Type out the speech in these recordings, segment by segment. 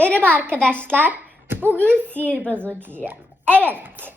Merhaba arkadaşlar. Bugün sihirbaz olacağım. Evet.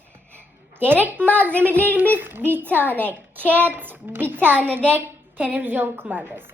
Gerek malzemelerimiz bir tane kağıt, bir tane de televizyon kumandası.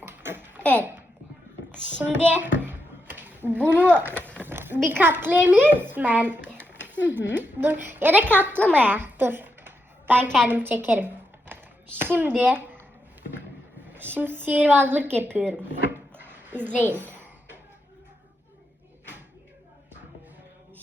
Evet. Şimdi bunu bir katlayabilir misin ben? Hı hı. Dur. Ya da katlamaya. Dur. Ben kendim çekerim. Şimdi şimdi sihirbazlık yapıyorum. İzleyin.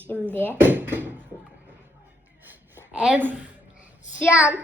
Şimdi Evet. Şu an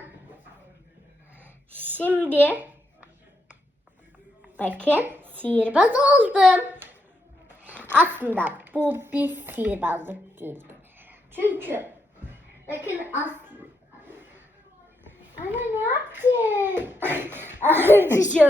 Şimdi Bakın sihirbaz oldum. Aslında bu bir sihirbazlık değildi. Çünkü bakın aslında Ana ne yaptın? bir şey.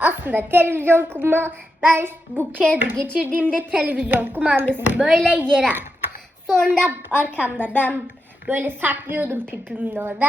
Aslında televizyon kuma ben bu kağıdı geçirdiğimde televizyon kumandası böyle yere. Sonra arkamda ben böyle saklıyordum pipimin orada.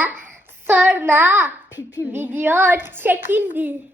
Sonra pipim video çekildi.